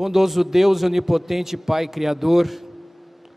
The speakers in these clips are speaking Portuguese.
Bondoso Deus, onipotente Pai Criador,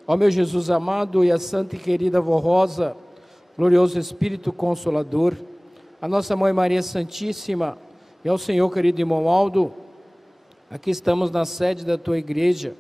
ó meu Jesus amado e a santa e querida Vó Rosa, glorioso Espírito Consolador, a nossa Mãe Maria Santíssima e ao Senhor querido irmão Aldo, aqui estamos na sede da tua igreja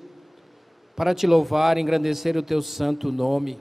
para te louvar e engrandecer o teu santo nome,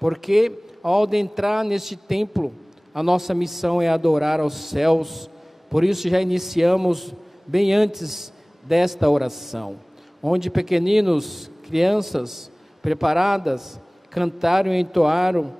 porque ao adentrar neste templo, a nossa missão é adorar aos céus, por isso já iniciamos bem antes desta oração, onde pequeninos, crianças preparadas, cantaram e entoaram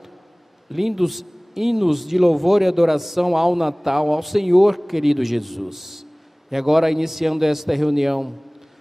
lindos hinos de louvor e adoração ao Natal, ao Senhor querido Jesus. E agora, iniciando esta reunião,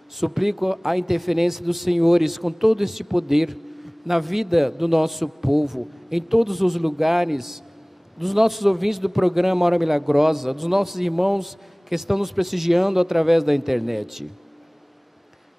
suplico a interferência dos senhores com todo este poder na vida do nosso povo, em todos os lugares, dos nossos ouvintes do programa Hora Milagrosa, dos nossos irmãos que estão nos prestigiando através da internet.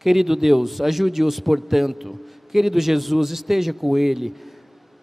Querido Deus, ajude-os, portanto. Querido Jesus, esteja com ele.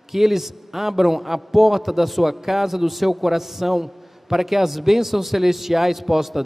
Que eles abram a porta da sua casa, do seu coração, para que as bênçãos celestiais possam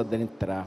adentrar.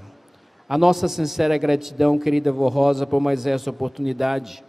A nossa sincera gratidão, querida Vó Rosa, por mais essa oportunidade.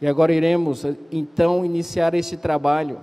E agora iremos, então, iniciar esse trabalho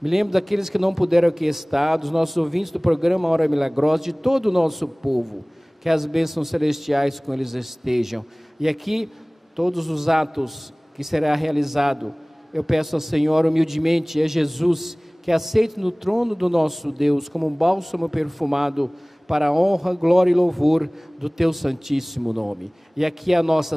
me lembro daqueles que não puderam aqui estar, dos nossos ouvintes do programa Hora Milagrosa, de todo o nosso povo, que as bênçãos celestiais com eles estejam. E aqui, todos os atos que será realizado, eu peço ao Senhor humildemente, é Jesus, que aceite no trono do nosso Deus como um bálsamo perfumado para a honra, glória e louvor do teu santíssimo nome. E aqui a nossa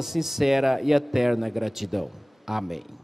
sincera e eterna gratidão. Amém.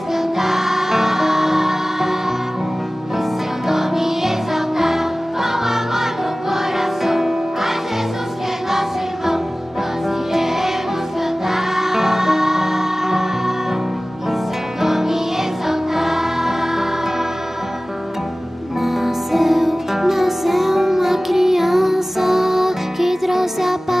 siapa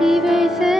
y veces.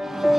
Nessa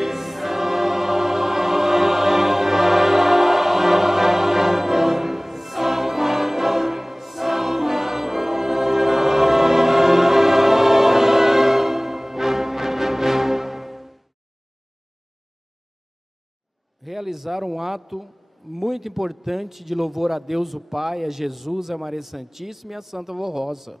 realizar um ato muito importante de louvor a Deus o Pai, a Jesus, a Maria Santíssima e a Santa Vó Rosa,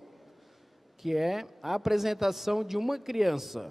que é a apresentação de uma criança,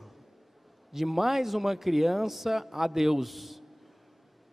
de mais uma criança a Deus,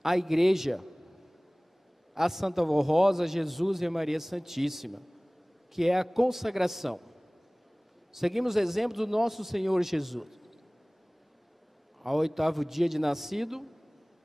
a igreja, a Santa Vó Rosa, Jesus e a Maria Santíssima, que é a consagração. Seguimos o exemplo do nosso Senhor Jesus. Ao oitavo dia de nascido,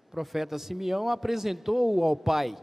profeta Simeão apresentou-o ao pai.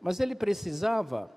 Mas ele precisava,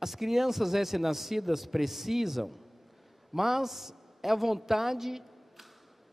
as crianças recém-nascidas precisam, mas é a vontade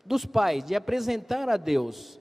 dos pais de apresentar a Deus.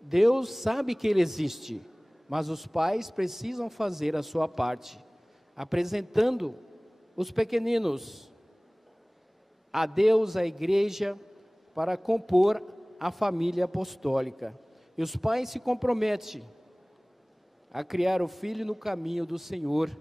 Deus sabe que Ele existe, mas os pais precisam fazer a sua parte, apresentando os pequeninos a Deus, a igreja, para compor a família apostólica. E os pais se comprometem a criar o filho no caminho do Senhor.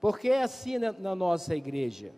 Porque é assim na, nossa igreja,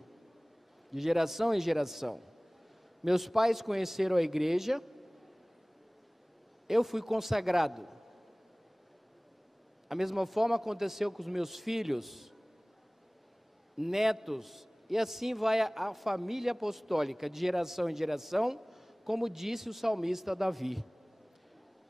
de geração em geração. Meus pais conheceram a igreja, eu fui consagrado. A mesma forma aconteceu com os meus filhos, netos, e assim vai a família apostólica, de geração em geração, como disse o salmista Davi.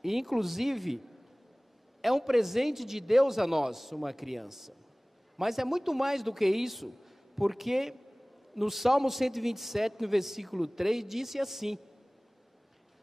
E, inclusive, é um presente de Deus a nós, uma criança. Mas é muito mais do que isso, porque no Salmo 127, no versículo 3, disse assim: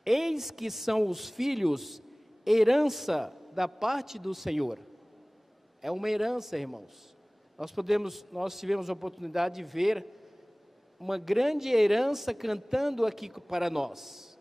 Eis que são os filhos herança da parte do Senhor. É uma herança, irmãos. Nós podemos, nós tivemos a oportunidade de ver uma grande herança cantando aqui para nós.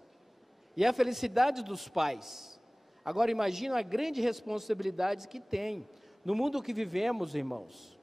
E a felicidade dos pais. Agora imagina a grande responsabilidade que tem no mundo que vivemos, irmãos.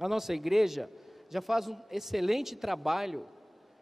A nossa igreja já faz um excelente trabalho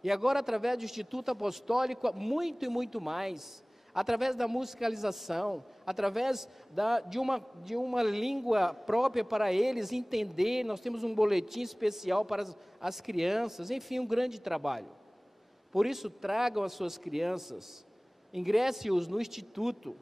e agora, através do Instituto Apostólico, muito e muito mais. Através da musicalização, através da, de, uma, de uma língua própria para eles entender, nós temos um boletim especial para as, as crianças, enfim, um grande trabalho. Por isso, tragam as suas crianças, ingresse-os no Instituto,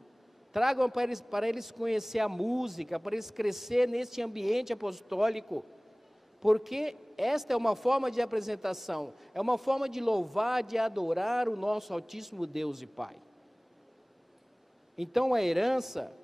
tragam para eles, para eles conhecer a música, para eles crescer neste ambiente apostólico porque esta é uma forma de apresentação, é uma forma de louvar, de adorar o nosso Altíssimo Deus e Pai. Então a herança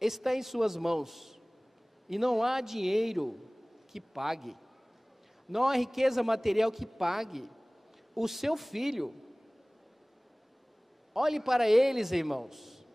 está em suas mãos, e não há dinheiro que pague, não há riqueza material que pague. O seu filho, olhe para eles, irmãos,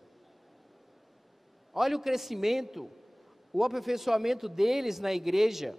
olhe o crescimento, o aperfeiçoamento deles na igreja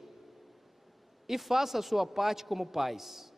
e faça a sua parte como pais,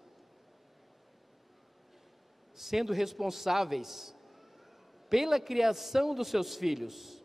sendo responsáveis pela criação dos seus filhos,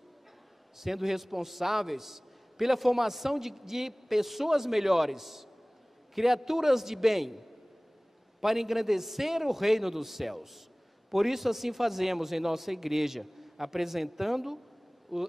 sendo responsáveis pela formação de, de pessoas melhores, criaturas de bem, para engrandecer o reino dos céus. Por isso, assim fazemos em nossa igreja, apresentando o,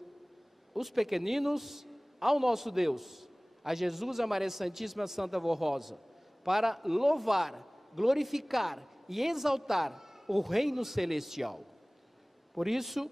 os pequeninos ao nosso Deus a Jesus, a Maria Santíssima Santa Vó Rosa, para louvar, glorificar e exaltar o reino celestial. Por isso,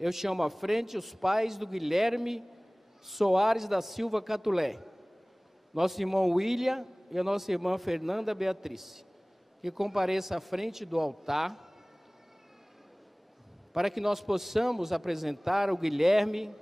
eu chamo à frente os pais do Guilherme Soares da Silva Catulé, nosso irmão William e a nossa irmã Fernanda Beatriz, que compareça à frente do altar, para que nós possamos apresentar o Guilherme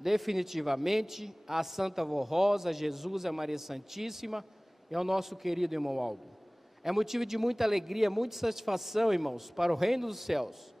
definitivamente à Santa Vó Rosa, a Jesus, a Maria Santíssima e ao nosso querido irmão Aldo. É motivo de muita alegria, muita satisfação, irmãos, para o reino dos céus,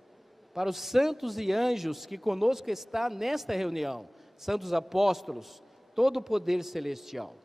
para os santos e anjos que conosco está nesta reunião, santos apóstolos, todo o poder celestial.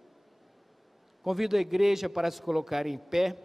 Convido a igreja para se colocar em pé,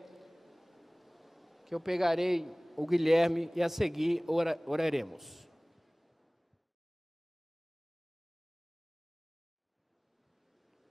que eu pegarei o Guilherme e a seguir oraremos.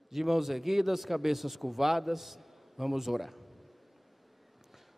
De mãos erguidas, cabeças curvadas, vamos orar.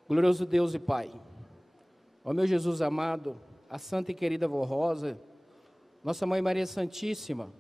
Glorioso Deus e Pai, ó meu Jesus amado, a santa e querida Vó Rosa, nossa Mãe Maria Santíssima,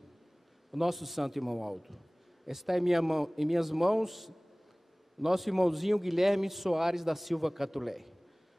o nosso santo irmão Aldo, está em, minha mão, em minhas mãos nosso irmãozinho Guilherme Soares da Silva Catulé.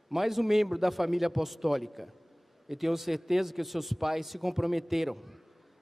mais um membro da família apostólica. E tenho certeza que os seus pais se comprometeram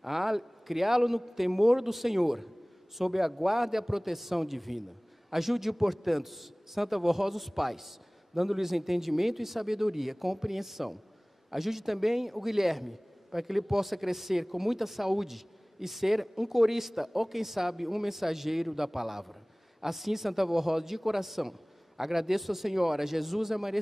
a criá-lo no temor do Senhor, sob a guarda e a proteção divina. Ajude-o, portanto, Santa Vorrosa, os pais, dando-lhes entendimento e sabedoria, compreensão. Ajude também o Guilherme, para que ele possa crescer com muita saúde e ser um corista, ou quem sabe, um mensageiro da palavra. Assim, Santa Vorrosa, de coração, agradeço a Senhora, Jesus e a Maria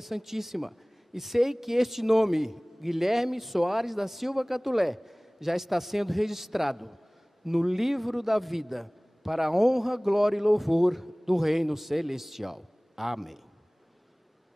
Santíssima, e sei que este nome, Guilherme Soares da Silva Catulé, já está sendo registrado no livro da vida, para a honra, glória e louvor do reino celestial. Amém.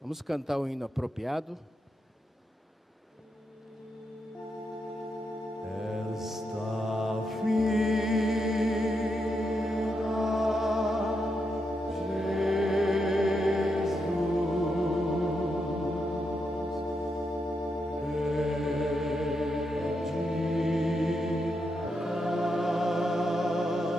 Vamos cantar o hino apropriado. Esta vida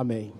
Amém.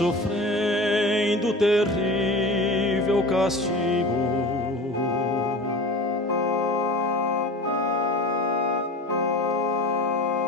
Sofrendo terrível castigo.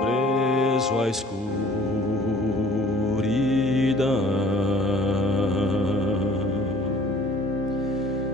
Preso à escuridão,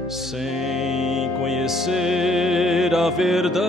sem conhecer a verdade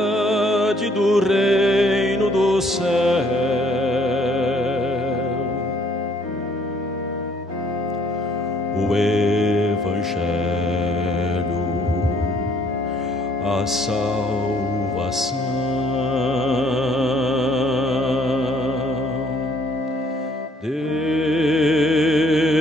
salvação.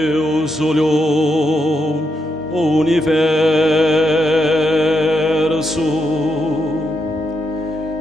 Deus olhou o universo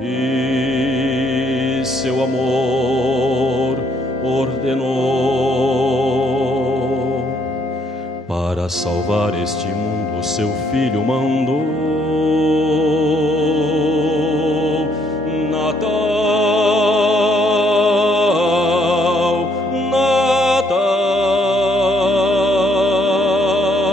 e seu amor ordenou para salvar este mundo seu filho mandou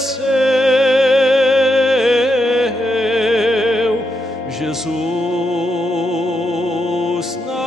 resplandeceu, Jesus nasceu.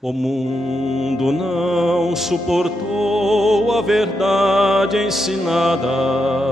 O mundo não suportou a verdade ensinada.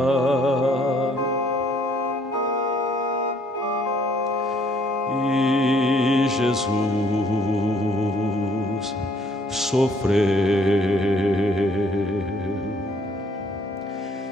Sofreu.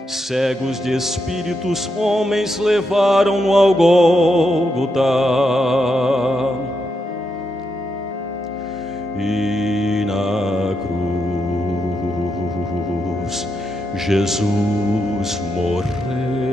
Cegos de espíritos, homens levaram-no ao Gólgota. E na cruz Jesus morreu.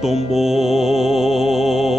Tombou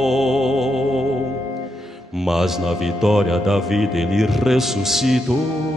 mas na vitória da vida ele ressuscitou.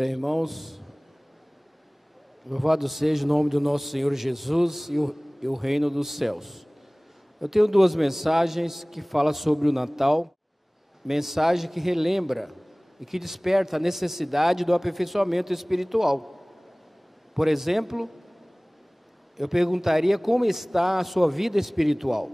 Bem, irmãos. Louvado seja o nome do nosso Senhor Jesus e o, e o reino dos céus. Eu tenho duas mensagens que falam sobre o Natal. Mensagem que relembra e que desperta a necessidade do aperfeiçoamento espiritual. Por exemplo, eu perguntaria como está a sua vida espiritual.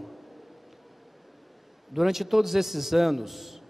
Durante todos esses anos,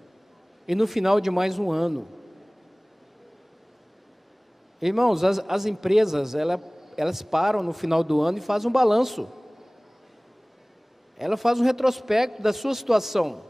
e no final de mais um ano. Irmãos, as, as empresas, ela, elas param no final do ano e fazem um balanço. Ela faz um retrospecto da sua situação,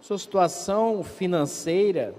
sua situação financeira,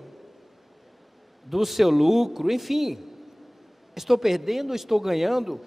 do seu lucro, enfim. Estou perdendo ou estou ganhando?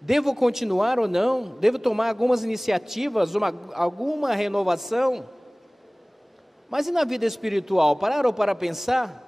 Devo continuar ou não? Devo tomar algumas iniciativas, uma, alguma renovação? Mas e na vida espiritual? Pararam para pensar?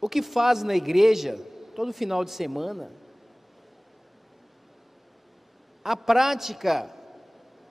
O que faz na igreja todo final de semana? A prática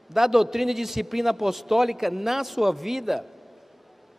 da doutrina e disciplina apostólica na sua vida?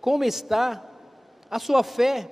Como está a sua fé?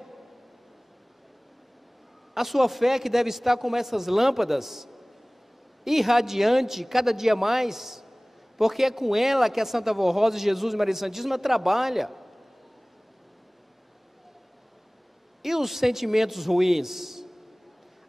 A sua fé que deve estar como essas lâmpadas, irradiante cada dia mais porque é com ela que a Santa Vó Rosa, Jesus e Maria Santíssima trabalha. E os sentimentos ruins?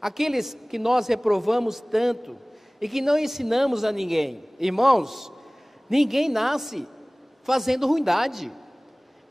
Aqueles que nós reprovamos tanto e que não ensinamos a ninguém. Irmãos, ninguém nasce fazendo ruindade.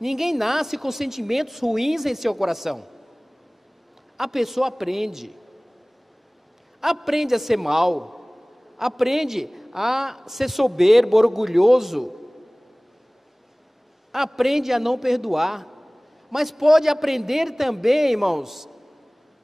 Ninguém nasce com sentimentos ruins em seu coração. A pessoa aprende. Aprende a ser mal aprende a ser soberbo, orgulhoso, aprende a não perdoar, mas pode aprender também, irmãos,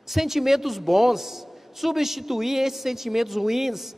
sentimentos bons, substituir esses sentimentos ruins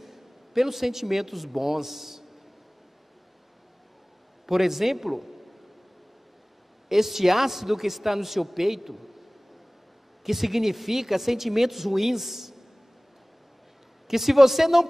pelos sentimentos bons. Por exemplo, este ácido que está no seu peito, que significa sentimentos ruins, que se você não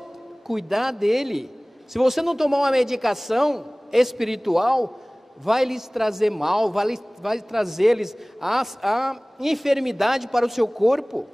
cuidar dele. Se você não tomar uma medicação espiritual, vai lhes trazer mal, vai, vai trazer-lhes a, a enfermidade para o seu corpo.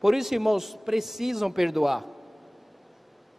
Por isso, irmãos, precisam perdoar.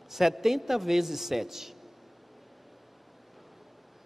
70 vezes 7.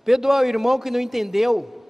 Perdoar o irmão que não entendeu.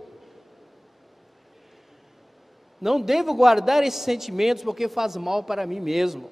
Não devo guardar esses sentimentos porque faz mal para mim mesmo.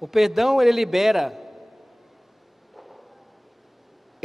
O perdão ele libera,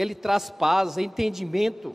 ele traz paz, entendimento,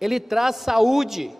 ele traz saúde,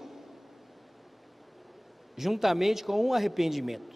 juntamente com um arrependimento.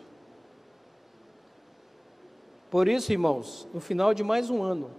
Por isso, irmãos, no final de mais um ano,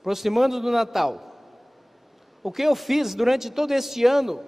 aproximando do Natal, o que eu fiz durante todo este ano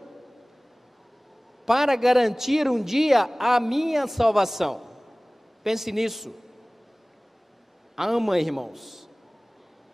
para garantir um dia a minha salvação? Pense nisso. Ama, irmãos.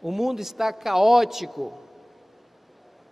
O mundo está caótico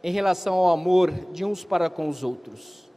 em relação ao amor de uns para com os outros.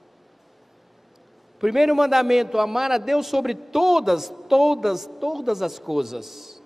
Primeiro mandamento: amar a Deus sobre todas, todas, todas as coisas.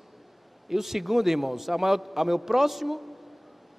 E o segundo, irmãos, amar ao meu próximo,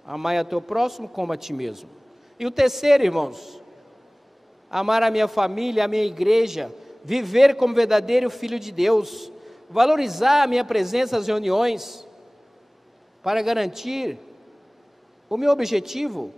amar a teu próximo como a ti mesmo. E o terceiro, irmãos, amar a minha família, a minha igreja, viver como verdadeiro filho de Deus, valorizar a minha presença às reuniões, para garantir o meu objetivo,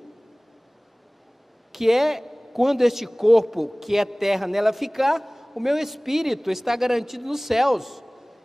que é quando este corpo, que é terra, nela ficar, o meu espírito está garantido nos céus,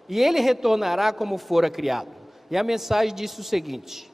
e ele retornará como fora criado. E a mensagem disse o seguinte: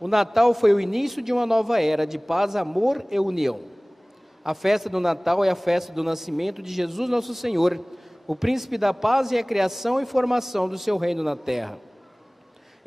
O Natal foi o início de uma nova era de paz, amor e união. A festa do Natal é a festa do nascimento de Jesus nosso Senhor o príncipe da paz e a criação e formação do seu reino na terra.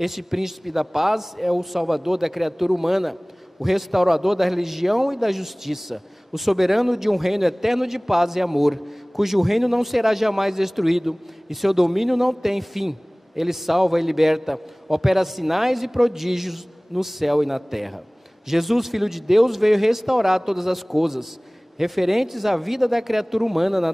Este príncipe da paz é o salvador da criatura humana, o restaurador da religião e da justiça, o soberano de um reino eterno de paz e amor, cujo reino não será jamais destruído e seu domínio não tem fim. Ele salva e liberta, opera sinais e prodígios no céu e na terra. Jesus, Filho de Deus, veio restaurar todas as coisas referentes à vida da criatura humana na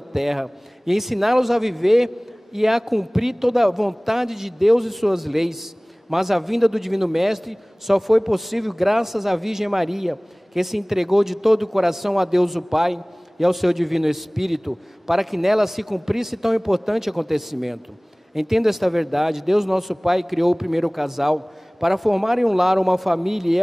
terra e ensiná-los a viver e a cumprir toda a vontade de Deus e suas leis, Mas a vinda do Divino Mestre só foi possível graças à Virgem Maria, que se entregou de todo o coração a Deus o Pai e ao seu Divino Espírito, para que nela se cumprisse tão importante acontecimento. Entenda esta verdade: Deus, nosso Pai, criou o primeiro casal para formarem um lar, uma família e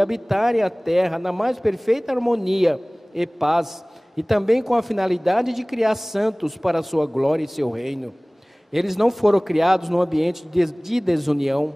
habitarem a terra na mais perfeita harmonia e paz, e também com a finalidade de criar santos para a sua glória e seu reino. Eles não foram criados num ambiente de desunião,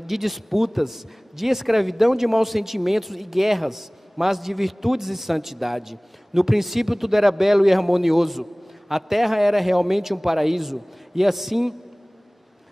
de disputas, de escravidão, de maus sentimentos e guerras, mas de virtudes e santidade. No princípio tudo era belo e harmonioso. A terra era realmente um paraíso, e assim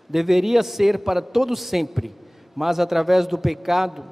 deveria ser para todo sempre. Mas através do pecado,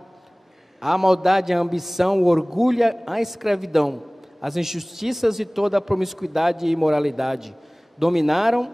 a maldade, a ambição, o orgulho, a escravidão, as injustiças e toda a promiscuidade e imoralidade dominaram,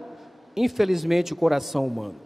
infelizmente, o coração humano.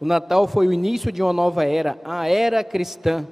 O Natal foi o início de uma nova era, a era cristã.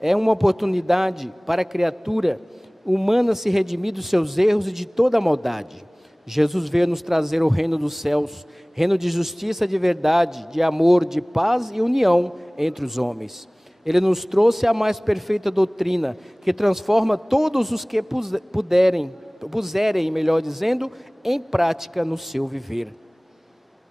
É uma oportunidade para a criatura humana se redimir dos seus erros e de toda a maldade. Jesus veio nos trazer o reino dos céus, reino de justiça, de verdade, de amor, de paz e união entre os homens. Ele nos trouxe a mais perfeita doutrina, que transforma todos os que puderem, puserem, melhor dizendo, em prática no seu viver.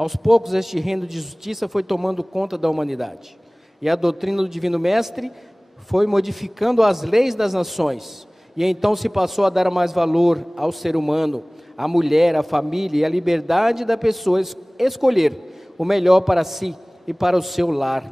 Aos poucos, este reino de justiça foi tomando conta da humanidade. E a doutrina do Divino Mestre foi modificando as leis das nações. E então se passou a dar mais valor ao ser humano, à mulher, à família e à liberdade da pessoa escolher o melhor para si e para o seu lar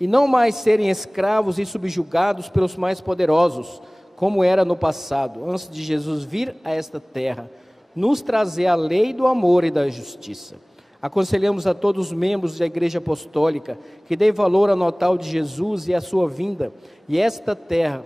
e não mais serem escravos e subjugados pelos mais poderosos, como era no passado, antes de Jesus vir a esta terra, nos trazer a lei do amor e da justiça. Aconselhamos a todos os membros da Igreja Apostólica que dê valor ao Natal de Jesus e à sua vinda, e esta terra,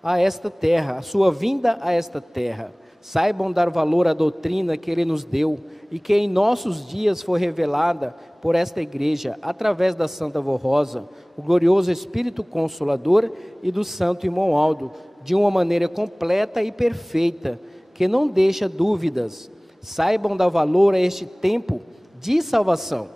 a esta terra, a sua vinda a esta terra. Saibam dar valor à doutrina que ele nos deu e que em nossos dias foi revelada por esta igreja, através da Santa Rosa, o glorioso Espírito Consolador e do Santo Irmão Aldo, de uma maneira completa e perfeita, que não deixa dúvidas. Saibam dar valor a este tempo de salvação,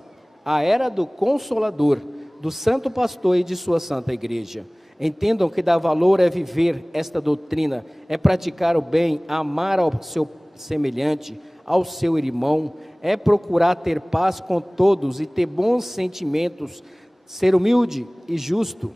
a era do Consolador, do Santo Pastor e de sua Santa Igreja. Entendam que dar valor é viver esta doutrina, é praticar o bem, amar ao seu semelhante, ao seu irmão, é procurar ter paz com todos e ter bons sentimentos, ser humilde e justo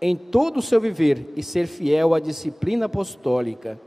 em todo o seu viver e ser fiel à disciplina apostólica.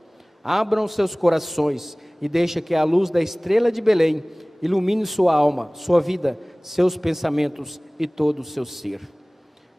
Abram seus corações e deixe que a luz da estrela de Belém ilumine sua alma, sua vida, seus pensamentos e todo o seu ser.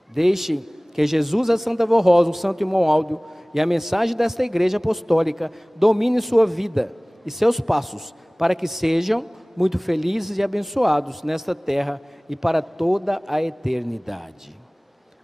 Deixe que Jesus, a Santa Vorrosa, o Santo Irmão Áudio e a mensagem desta igreja apostólica domine sua vida e seus passos, para que sejam muito felizes e abençoados nesta terra e para toda a eternidade.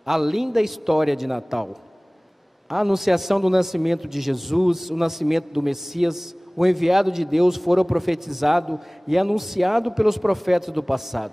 A linda história de Natal, a anunciação do nascimento de Jesus, o nascimento do Messias, o enviado de Deus foram profetizado e anunciado pelos profetas do passado.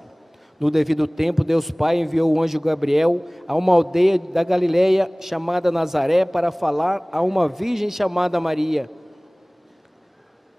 No devido tempo, Deus Pai enviou o anjo Gabriel a uma aldeia da Galiléia chamada Nazaré para falar a uma virgem chamada Maria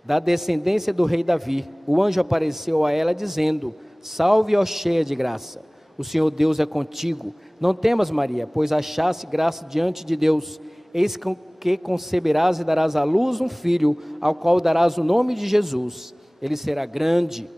da descendência do rei Davi. O anjo apareceu a ela dizendo: Salve, ó cheia de graça. O Senhor Deus é contigo. Não temas, Maria, pois achaste graça diante de Deus. Eis que conceberás e darás à luz um filho, ao qual darás o nome de Jesus. Ele será grande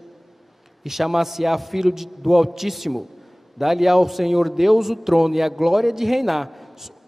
e chamar-se-á filho de, do Altíssimo. Dá-lhe ao Senhor Deus o trono e a glória de reinar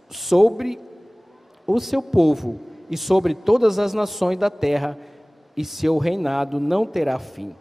sobre o seu povo e sobre todas as nações da terra e seu reinado não terá fim.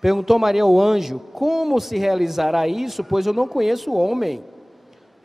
Perguntou Maria ao anjo: Como se realizará isso? Pois eu não conheço o homem.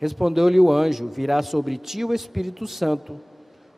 Respondeu-lhe o anjo: Virá sobre ti o Espírito Santo,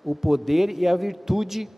o poder e a virtude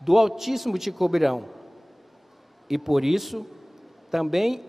do Altíssimo te cobrirão. E por isso também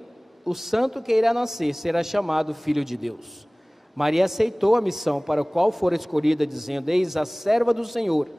o santo que irá nascer será chamado Filho de Deus. Maria aceitou a missão para a qual fora escolhida, dizendo: Eis a serva do Senhor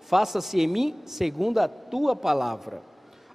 faça-se em mim segundo a tua palavra.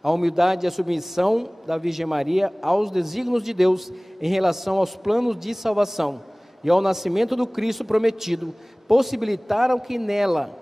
A humildade e a submissão da Virgem Maria aos desígnios de Deus em relação aos planos de salvação e ao nascimento do Cristo prometido possibilitaram que nela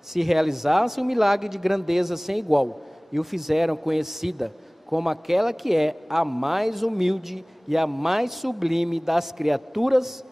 se realizasse um milagre de grandeza sem igual e o fizeram conhecida como aquela que é a mais humilde e a mais sublime das criaturas,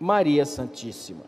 Maria Santíssima.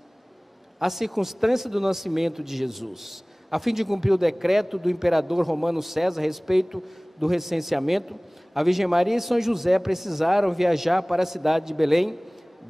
A circunstância do nascimento de Jesus, a fim de cumprir o decreto do imperador romano César a respeito do recenseamento, a Virgem Maria e São José precisaram viajar para a cidade de Belém,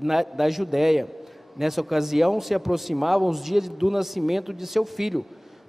na, da Judéia. Nessa ocasião, se aproximavam os dias do nascimento de seu filho.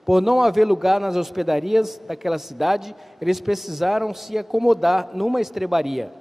Por não haver lugar nas hospedarias daquela cidade, eles precisaram se acomodar numa estrebaria.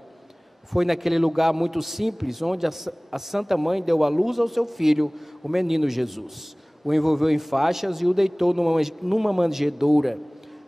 Foi naquele lugar muito simples onde a, a Santa Mãe deu à luz ao seu filho, o menino Jesus. O envolveu em faixas e o deitou numa, manjedoura.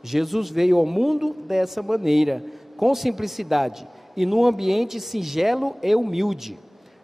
Jesus veio ao mundo dessa maneira, com simplicidade e num ambiente singelo e humilde.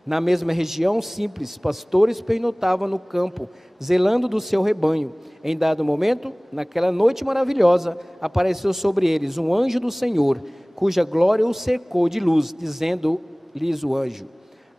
Na mesma região, simples pastores pernotavam no campo, zelando do seu rebanho. Em dado momento, naquela noite maravilhosa, apareceu sobre eles um anjo do Senhor, cuja glória os cercou de luz, dizendo-lhes o anjo: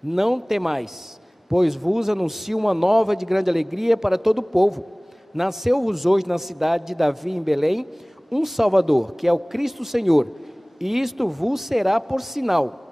Não temais, pois vos anuncio uma nova de grande alegria para todo o povo. Nasceu-vos hoje na cidade de Davi, em Belém, um Salvador, que é o Cristo Senhor. E isto vos será por sinal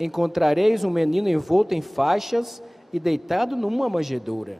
encontrareis um menino envolto em faixas e deitado numa manjedoura.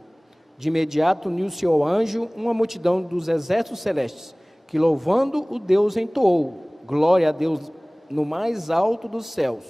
De imediato uniu-se ao anjo uma multidão dos exércitos celestes, que louvando o Deus entoou: Glória a Deus no mais alto dos céus,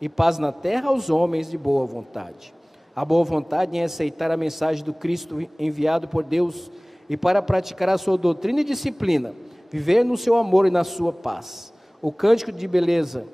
e paz na terra aos homens de boa vontade. A boa vontade em aceitar a mensagem do Cristo enviado por Deus e para praticar a sua doutrina e disciplina, viver no seu amor e na sua paz. O cântico de beleza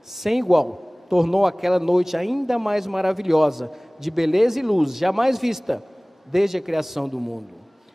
sem igual tornou aquela noite ainda mais maravilhosa, de beleza e luz, jamais vista desde a criação do mundo.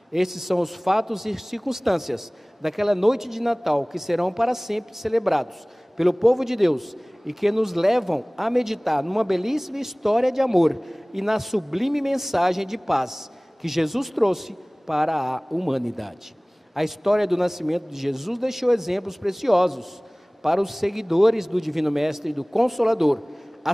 Estes são os fatos e circunstâncias daquela noite de Natal que serão para sempre celebrados pelo povo de Deus e que nos levam a meditar numa belíssima história de amor e na sublime mensagem de paz que Jesus trouxe para a humanidade. A história do nascimento de Jesus deixou exemplos preciosos para os seguidores do Divino Mestre e do Consolador, a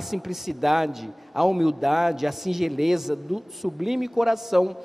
simplicidade, a humildade, a singeleza do sublime coração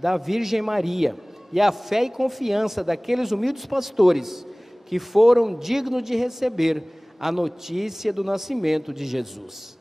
da Virgem Maria e a fé e confiança daqueles humildes pastores que foram dignos de receber a notícia do nascimento de Jesus.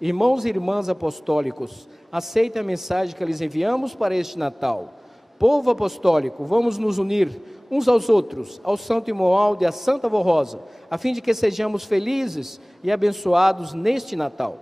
Irmãos e irmãs apostólicos, aceitem a mensagem que lhes enviamos para este Natal. Povo apostólico, vamos nos unir uns aos outros, ao Santo Imoaldo e à Santa Vorrosa, a fim de que sejamos felizes e abençoados neste Natal.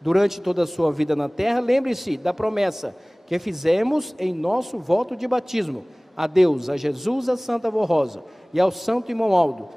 Durante toda a sua vida na terra, lembre-se da promessa que fizemos em nosso voto de batismo a Deus, a Jesus, a Santa Vorrosa e ao Santo Imoaldo,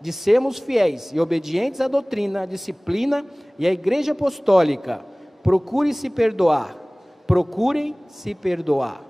de sermos fiéis e obedientes à doutrina, à disciplina e à Igreja Apostólica. Procure se perdoar, procurem se perdoar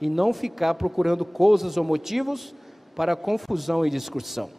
e não ficar procurando coisas ou motivos para confusão e discussão.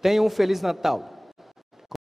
Tenham um Feliz Natal,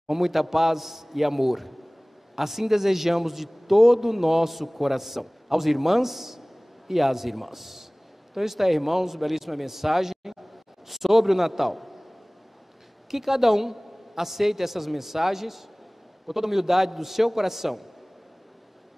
com muita paz e amor. Assim desejamos de todo o nosso coração, aos irmãs e às irmãs. Então está, irmãos, belíssima mensagem sobre o Natal. Que cada um aceite essas mensagens com toda a humildade do seu coração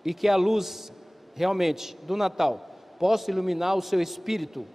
e que a luz realmente do Natal possa iluminar o seu espírito,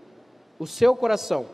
o seu coração,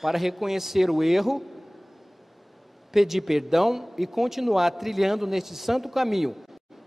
para reconhecer o erro, pedir perdão e continuar trilhando neste santo caminho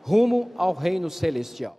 rumo ao reino celestial.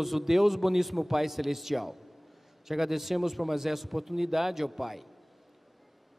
Glorioso Deus, boníssimo Pai Celestial. Te agradecemos por mais essa oportunidade, ó Pai,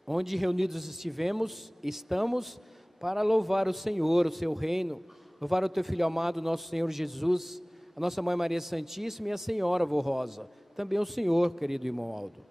onde reunidos estivemos, estamos para louvar o Senhor, o seu reino, louvar o teu filho amado, nosso Senhor Jesus, a nossa mãe Maria Santíssima e a Senhora Vô Rosa, também o Senhor, querido irmão Aldo,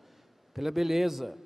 pela beleza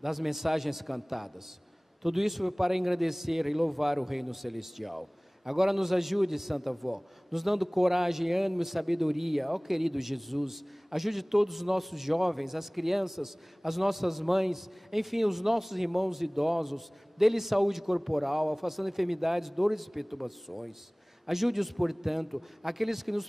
das mensagens cantadas. Tudo isso para agradecer e louvar o reino celestial. Agora nos ajude, Santa Vó, nos dando coragem, ânimo e sabedoria, ó querido Jesus. Ajude todos os nossos jovens, as crianças, as nossas mães, enfim, os nossos irmãos idosos, dê-lhes saúde corporal, afastando enfermidades, dores e perturbações. Ajude-os, portanto, aqueles que nos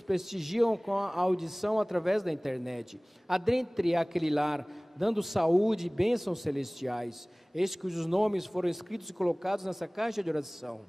prestigiam com a audição através da internet. Adentre aquele lar, dando saúde e bênçãos celestiais, estes cujos nomes foram escritos e colocados nessa caixa de oração.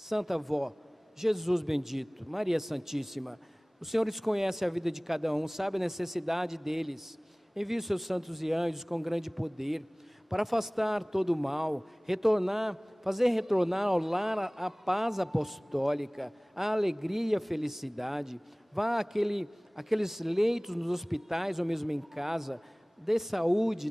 Santa Vó, Jesus bendito, Maria Santíssima, o Senhor desconhece a vida de cada um, sabe a necessidade deles. Envie os seus santos e anjos com grande poder para afastar todo o mal, retornar, fazer retornar ao lar a paz apostólica, a alegria e a felicidade. Vá àquele, àqueles leitos nos hospitais ou mesmo em casa, dê saúde,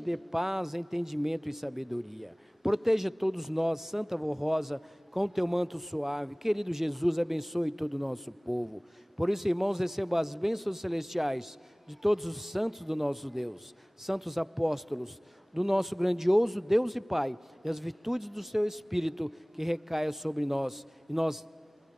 dê paz, entendimento e sabedoria. Proteja todos nós, Santa Vó Rosa, com o teu manto suave. Querido Jesus, abençoe todo o nosso povo. Por isso, irmãos, recebam as bênçãos celestiais de todos os santos do nosso Deus, santos apóstolos, do nosso grandioso Deus e Pai, e as virtudes do seu Espírito que recaia sobre nós. E nós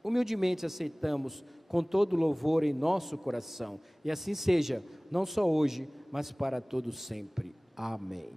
humildemente aceitamos com todo louvor em nosso coração. E assim seja, não só hoje, mas para todo sempre. Amém.